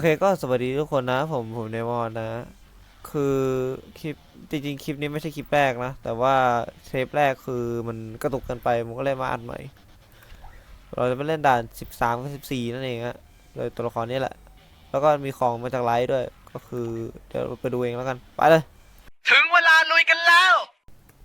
เคก็สวัสดีทุกคนนะผมผมเนมอนนะ คือคลิปจริงๆคลิปนี้ไม่ใช่คลิปแรกนะ แต่ว่าเทปแรกคือมันกระตุกกันไปผมก็เลยมาอัดใหม่ เราจะไปเล่นด่าน 13กับ14 นั่นเองฮะโดยตัวละครนี้แหละ แล้วก็มีของมาจากไลฟ์ด้วย ก็คือเดี๋ยวเราไปดูเองแล้วกัน ไปเลย ถึงเวลาลุยกันแล้ว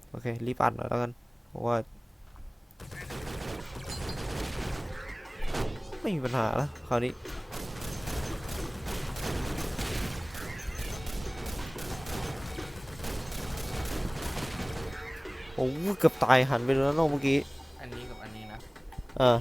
โอเค รีบอัดหน่อยแล้วกันเพราะว่า ไม่มีปัญหาแล้วคราวนี้ อ้โหเกือบตายหันไปดูแล้วน้องเมื่อกี้ อันนี้กับอันนี้นะอ่า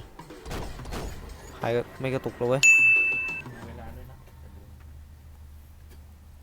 หายก็ไม่กระตุกแล้วเว้ยมีเวลาด้วยนะ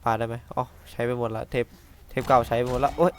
ปาได้ไหมอ๋อใช้ไปหมดละเทปเทปเก่าใช้ไปหมดละโอ้ย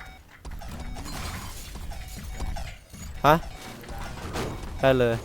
ฮะได้เลย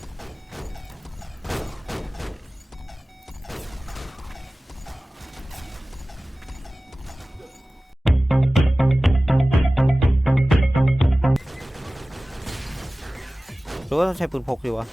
รือว่าต้องใช้ปืนพกดีวะ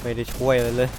ไม่ได้ช่วยเลยเลย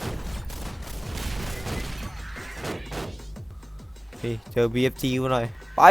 นี่เจอ BFG มาหน่อย ไป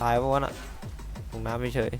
ตายปะวะน่ะลงน้ำไม่เฉย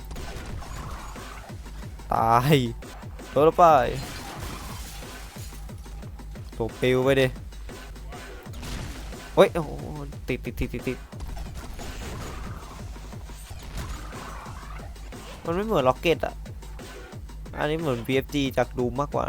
ตายโดนแล้วไปตัวปิวไปดิเฮ้ย โอ้ติดติดติดติด มันไม่เหมือนล็อกเก็ตอะ อันนี้เหมือน BFG จากดูมากกว่า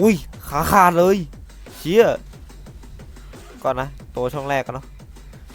อุ้ยขาขาดเลย เชี่ย ก่อนนะ ตัวช่องแรกกันเนาะ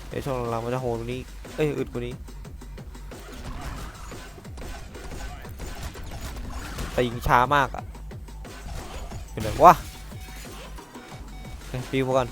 เดี๋ยวช่วงหลังมันจะโหดกว่านี้ เอ้ย อึดกว่านี้แต่ยิงช้ามากอะเป็นไรวะเฮ้ยปีมาก่อน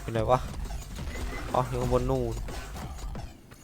เป็นไรวะ อ๋ออยู่ข้างบนนู่น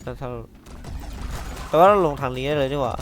ถ้าถ้า แปลว่าเราลงทางนี้ได้เลยนี่หว่า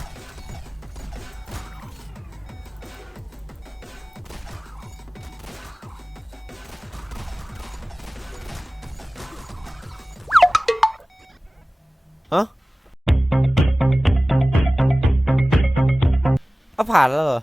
เอาผ่านแล้วเหรอ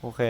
โอเค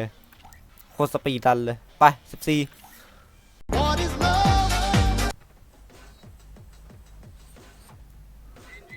โคตรสปีดดันเลย ไปสิบสี่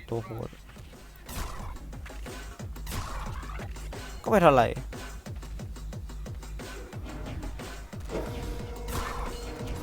ตัวโหดก็ไม่เท่าไหร่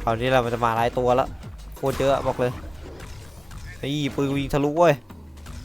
คราวนี้เรามันจะมาหลายตัวแล้วโคตรเยอะบอกเลยไอ้ปืนกูยิงทะลุเว้ย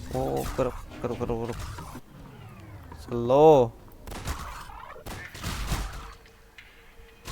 โอ้กระดดกระดดกระดดกระโดดสโล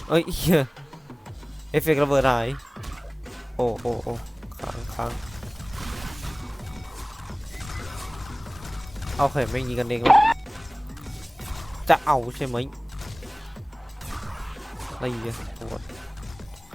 เอ้ยเหี้ยเอฟเฟกต์ระเบิดหายโอ้โอ้โอ้ค้างค้าง เอาเคยไม่ยิงกันเองแล้วจะเอาใช่ไหมอะไรเงี้ยโอ้โห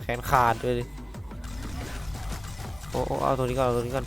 แขนขาดเลยดิโอ้โอเอาตัวนี้ก่อนเอาตัวนี้ก่อน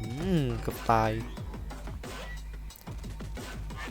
อืมกือบตาย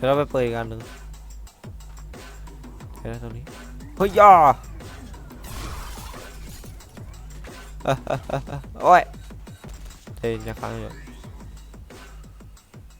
ยวเราไปเปิดอีกอันหนึ่งเดี๋ยวนะตรงนี้เฮ้ยย่อเออเอ่อเอ่อเอ่อโอ้ยเดี๋ยวจะค้างอยู่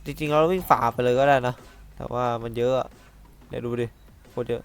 จริงๆเราวิ่งฝ่าไปเลยก็ได้นะ แต่ว่ามันเยอะเดี๋ยวดูดิโคตรเยอะ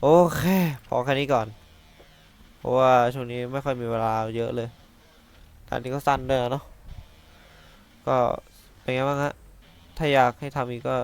โอเค พอแค่นี้ก่อน เพราะว่าช่วงนี้ไม่ค่อยมีเวลาเยอะเลยการนี้ก็สั้นด้วยอเนาะ ก็เป็นไงบ้างฮะ ถ้าอยากให้ทำอีกก็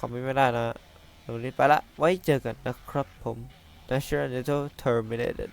คอมเมนต์ไม่ได้นะเดี๋ยววันนี้ไปละ ไว้เจอกันนะครับผม National Terminated